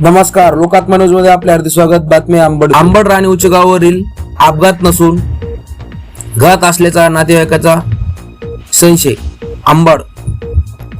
नमस्कार लोकात्मा न्यूजमध्ये आपले हार्दिक स्वागत. बातमी आंबड आंबड राणी उचगाववरील अपघात नसून घात असल्याचा नातेवाईकाचा संशय. आंबड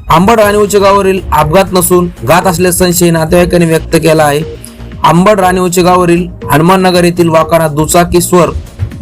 आंबड राणी उचगाववरील अपघात नसून घात असल्याचा संशय नातेवाईकाने व्यक्त केला आहे. आंबड राणी उच्च गावावरील हनुमाननगर येथील वाकाना दुचाकी स्वर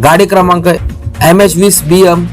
गाडी क्रमांक एम एच वीस बी एम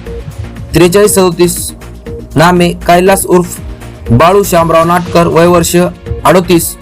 त्रेचाळीस सदोतीस नामे कैलास उर्फ बाळू शामराव नाटकर वय वर्ष अडोतीस.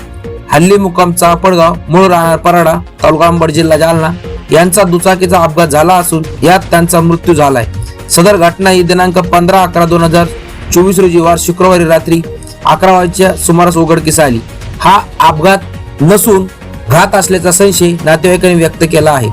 हल्ली मुक्काम चापडगाव मूळ राहणार पराडा तालुका अंबड जिल्हा जालना. यांचा दुचाकीचा अपघात झाला असून यात त्यांचा मृत्यू झालाय. सदर घटना ही दिनांक पंधरा अकरा दोन हजार चोवीस रोजी वार शुक्रवारी रात्री अकरा वाजेच्या सुमारास उघडकीस आली. हा अपघात नसून घात असल्याचा संशय नातेवाईकांनी व्यक्त केला आहे.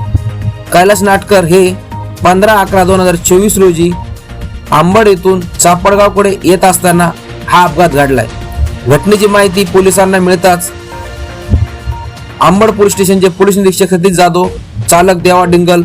कैलास नाटकर हे पंधरा अकरा दोन हजार चोवीस रोजी आंबड येथून चापडगावकडे येत असताना हा अपघात घडलाय. घटनेची माहिती पोलिसांना मिळताच आंबड पोलीस स्टेशनचे पोलीस निरीक्षक सतीश जाधव चालक देवा डिंगल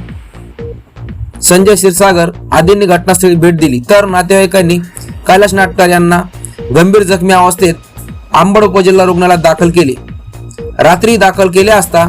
संजय क्षीरसागर आदींनी घटनास्थळी भेट दिली. तर नातेवाईकांनी कैलास नाटकर यांना गंभीर जखमी अवस्थेत आंबड उपजिल्हा रुग्णालयात दाखल केले. रात्री दाखल केले असता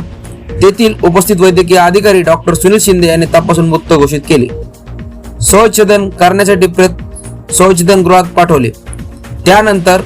तेथील उपस्थित वैद्यकीय अधिकारी डॉक्टर सुनील शिंदे यांनी तपासून मुक्त घोषित केले. स्वच्छेदन करण्यासाठी प्रत शवच्छेदन गृहात पाठवले. त्यानंतर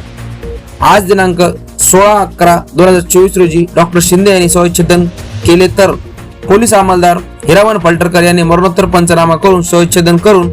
आज दिनांक सोळा अकरा दोन हजार चोवीस रोजी डॉक्टर शिंदे यांनी शवच्छेदन केले तर पोलीस अंमलदार हिरावण पलटरकर यांनी मरणोत्तर पंचनामा करून स्वच्छेदन करून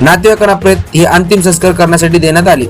नातेवाईकांना प्रेत हे अंतिम संस्कार करण्यासाठी देण्यात आले.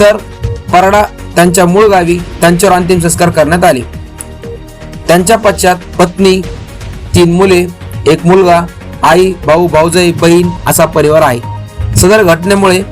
तर परडा त्यांच्या मूळ गावी त्यांच्यावर अंतिम संस्कार करण्यात आले. त्यांच्या पश्चात पत्नी तीन मुले एक मुलगा आई भाऊ भाऊजाई बहीण असा परिवार आहे. सदर घटनेमुळे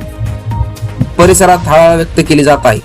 परिसरात हळहळ व्यक्त केली जात आहे.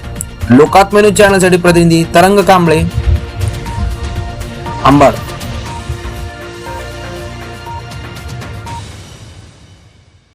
लोकात्मा चॅनलसाठी प्रतिनिधी तरंग कांबळे अंबाड.